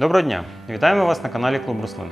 Доброго дня! Вітаємо вас на каналі Клуб Руслин.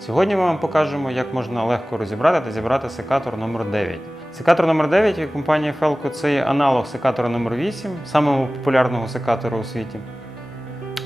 Сьогодні ми вам покажемо, як можна легко розібрати та зібрати секатор номер 9 Секатор номер 9 від компанії Felco це є аналог секатора номер 8 самого популярного секатора у світі,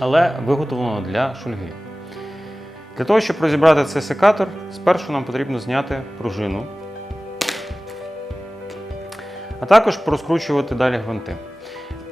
але виготовлено для шульги. Для того, щоб розібрати цей секатор, спершу нам потрібно зняти пружину, а також порозкручувати далі гвинти.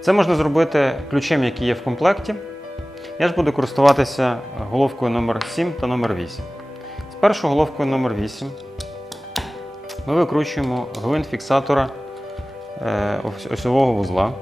Це можна зробити ключем, який є в комплекті. Я ж буду користуватися головкою номер 7 та номер 8. Спершу головкою номер 8 ми викручуємо гвинт фіксатора е, осьового вузла.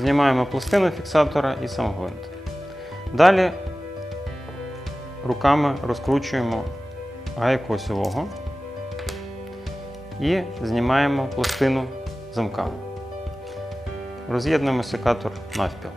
Знімаємо пластину фіксатора і сам гвинт. Далі руками розкручуємо гайку осьового і знімаємо пластину замка. Роз'єднуємо секатор навпіл.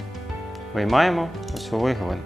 Виймаємо осьовий гвинт.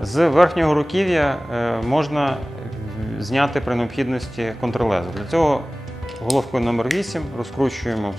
З верхнього руків'я е, можна зняти при необхідності контрлезу. Для цього головкою номер 8 розкручуємо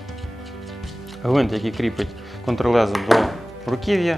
гвинт, який кріпить контрлезо до руків'я,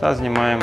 та знімаємо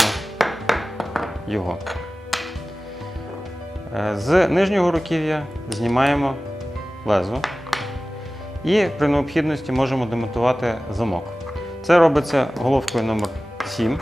його. Е, З нижнього руків'я знімаємо лезо і при необхідності можемо демонтувати замок. Це робиться головкою номер 7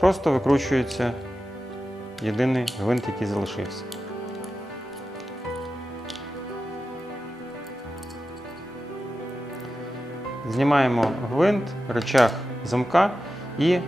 Просто викручується єдиний гвинт, який залишився. Знімаємо гвинт, речах замка і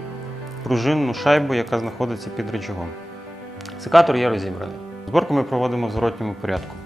пружинну шайбу, яка знаходиться під рычагом. Секатор є розібраний. Зборку ми проводимо в зворотньому порядку.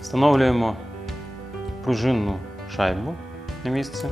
Встановлюємо пружинну шайбу на місце.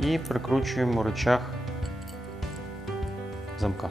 І прикручуємо рычаг замка.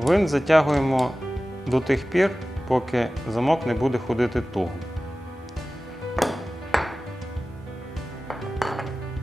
Гвинт затягуємо до тих пір, поки замок не буде ходити туго.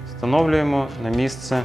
Встановлюємо на місце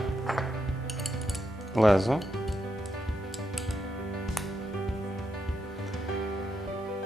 лезо.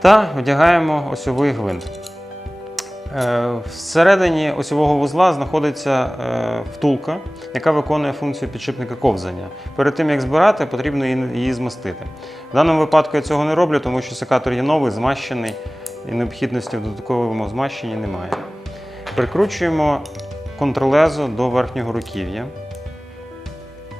Та одягаємо осьовий гвинт. Е, Всередині осьового вузла знаходиться е, втулка, яка виконує функцію підшипника ковзання. Перед тим як збирати, потрібно її- змастити. В даному випадку я цього не роблю, тому що секатор є новий, змащений, і необхідності в додатковому змащенні немає. Прикручуємо контрлезо до верхнього руків'я.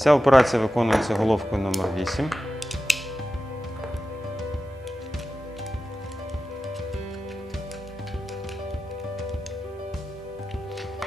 Ця операція виконується головкою номер 8.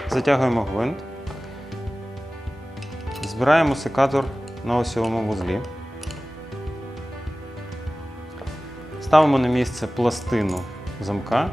Затягуємо гвинт. Збираємо секатор на осьовому вузлі. Ставимо на місце пластину замка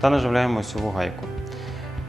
та наживляємо осьову гайку.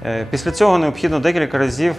Е, Після цього необхідно декілька разів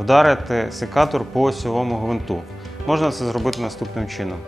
вдарити секатор по осьовому гвинту. Можна це зробити наступним чином.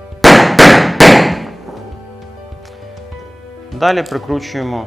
Далі прикручуємо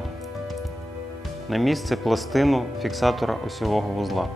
на місце пластину фіксатора осьового вузла.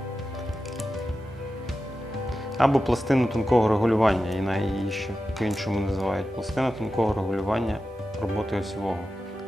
Або пластину тонкого регулювання, і на її ще по-іншому називають пластина тонкого регулювання роботи осьового.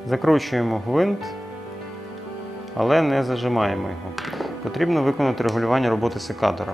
Закручуємо гвинт, але не зажимаємо його. Потрібно виконати регулювання роботи секатора.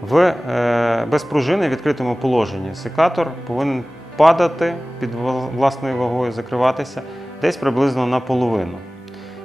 В е, без пружини в відкритому положенні секатор повинен падати під власною вагою, закриватися десь приблизно наполовину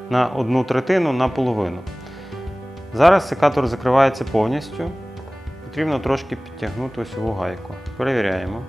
на одну третину на половину. Зараз секатор закривається повністю. Потрібно трошки підтягнути осьову гайку. Перевіряємо.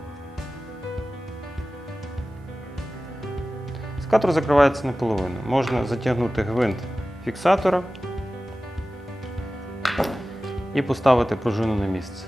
Секатор закривається наполовину. Можна затягнути гвинт фіксатора і поставити пружину на місце.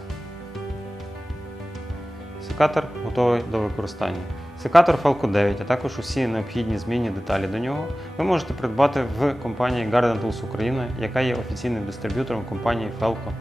Секатор готовий до використання. Секатор Falco 9, а також усі необхідні змінні деталі до нього ви можете придбати в компанії Garden Tools Україна, яка є офіційним дистриб'ютором компанії Falco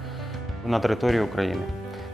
на території України.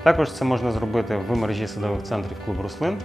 Також це можна зробити в мережі садових центрів Клуб Рослин,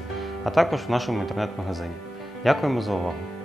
а також в нашому інтернет-магазині. Дякуємо за увагу!